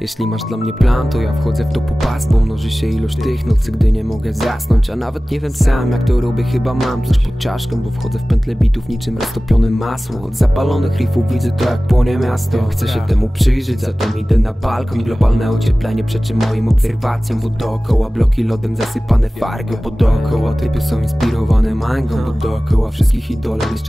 Jeśli masz dla mnie plan, to ja wchodzę w to po pas Bo mnoży się ilość tych nocy, gdy nie mogę zasnąć. A nawet nie wiem sam jak to robię, chyba mam coś pod czaszką Bo wchodzę w pętle bitów niczym roztopione masło. Od zapalonych riffów widzę to jak płonie miasto. Chcę się temu przyjrzeć, zatem idę na balkon. Globalne ocieplenie przeczy moim obserwacjom Bo dookoła bloki lodem zasypane fargo Bo dookoła typy są inspirowane mangą Bo dookoła wszystkich idolem jest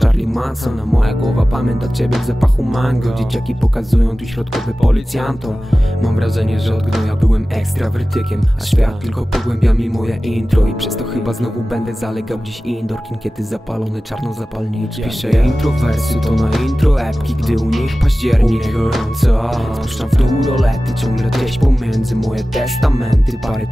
Charlie Manson. A moja głowa pamięta ciebie w zapachu mango. Dzieciaki pokazują tu środkowy policjantom Mam wrażenie, że od gnoja byłem ekstrawertykiem A świat tylko pogłębia mi moje intro I przez to chyba znowu będę zalegał dziś indoor Kinkiety zapalone czarną zapalniczką Piszę introwersy to na intro epki Gdy u nich październik gorąco. Spuszczam w dół rolety ciągle gdzieś pomiędzy Moje testamenty, parę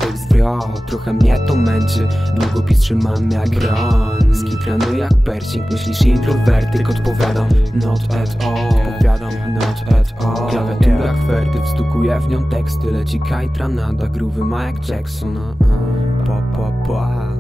w rok Trochę mnie to męczy, długopis trzymam jak broń Skitrany jak persing, myślisz introwertyk Odpowiadam, not at all. Odpowiadam, not at all. Klawiatura jak werty, wstukuję w nią teksty Leci kajtra nada, gruwy ma jak Jackson a, a. Pa, pa, pa,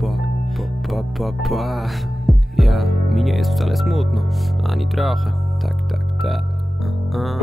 pa, pa, pa, pa. Ja, mi nie jest wcale smutno, ani trochę Tak, tak, tak a, a.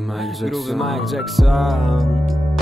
Mike Jackson Gruby Mike Jackson